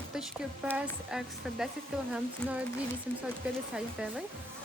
Курточки PS Extra 10 кг, ціною 2850 гривень.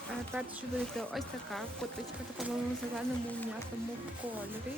Е, Перше буде ось така курточка в такому зеленому м'ятому кольорі.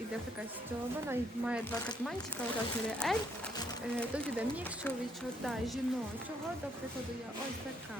Іде така стьобана, має два карманчика у розмірі L. Е, Тут іде мікс чоловічого жіночого. До прикладу є ось така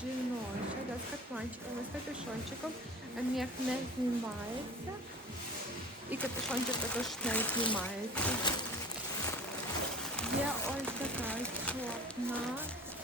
жіноча, да, з карманчиками, з капюшончиком. Е, Міх не знімається. І капюшончик також не знімається. Є ось така чорна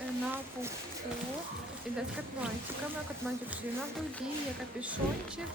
е, на пуху. Іде з катманчиками, катманчик ще на груді, є капюшончик,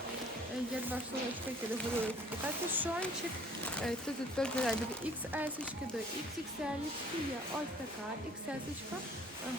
е, є два шнурочки, які регулюють капюшончик. Е, Тут розміряє від XS до XXL. Є ось така XS, е,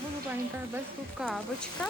голубенька безрукавочка.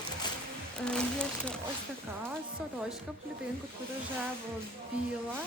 Е, Є ще ось така сорочка, плітинку, таку рожево-біла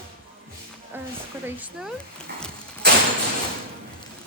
е, з коричневим.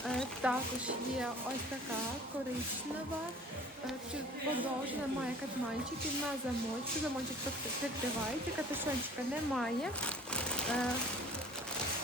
Е, Також є ось така коричнева, е, подовжена, має катманчики на замочку. Замочок прикривається, капюшончика немає. Е,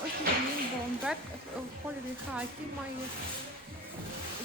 Ось він бомбер в кольорі хакі має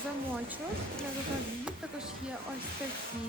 замочок на рукаві. Також є ось такі.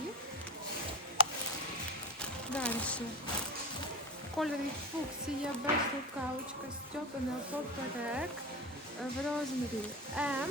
Далі. В кольорі фуксія без рукавочка, стьопана поперек в розмірі М.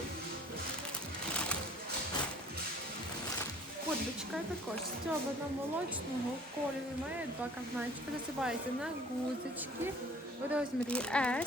Курточка також стьобана молочного кольору, має два карманчики, насипається на гузочки в розмірі S.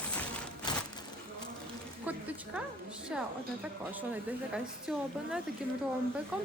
Курточка ще одна також, вона йде така стьобана таким ромбиком.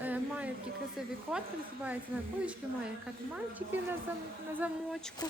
Е, Має такі красиві корти, насипається на гузочки, має карманчики на, зам, на замочку.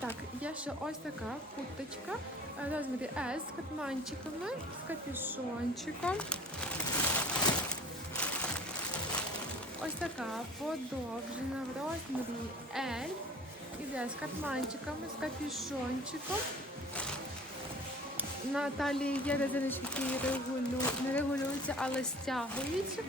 Так, є ще ось така курточка в розмірі S з катманчиками, з капюшончиком. Ось така подовжена в розмірі L. Іде з катманчиками, з капюшончиком. На талії є резиночки, які регулю... не регулюються, але стягуються.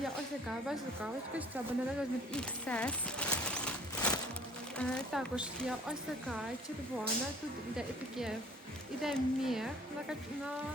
Є ось така без рукавочка, стьобана на розмір XS. Е, Також є ось така червона. Тут іде і таке, іде мір на, на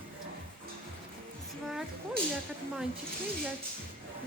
зверху, є катманчики, є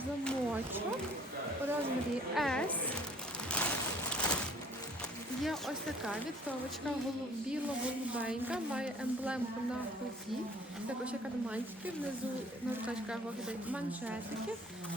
замочок у розмірі S. Є ось така відтовочка біло-голубенька, має емблемку на груді. Також є карманчики, внизу на рукачках виглядають манжетики.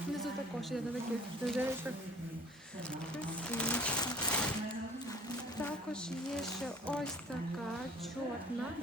Внизу також є на таких красивочка. Також є ще ось така чорна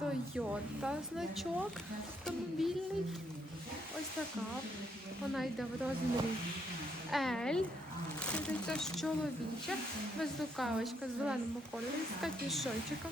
Toyota значок автомобільний. Ось така. Вона йде в розмірі L. Це теж чоловіча, безрукавочка з зеленому кольорі, з капюшончиком.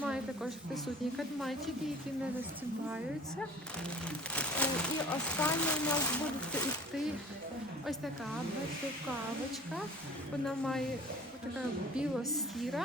Має також присутні катмайчики, які не розстібаються. Е, І остання у нас буде йти ось така безрукавочка. Вона має така біло-сіра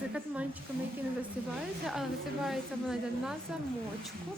з катманчиками, які не розстібаються, але розстібається вона на замочку.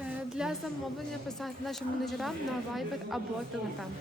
Е, Для замовлення писати нашим менеджерам на Viber або Telegram.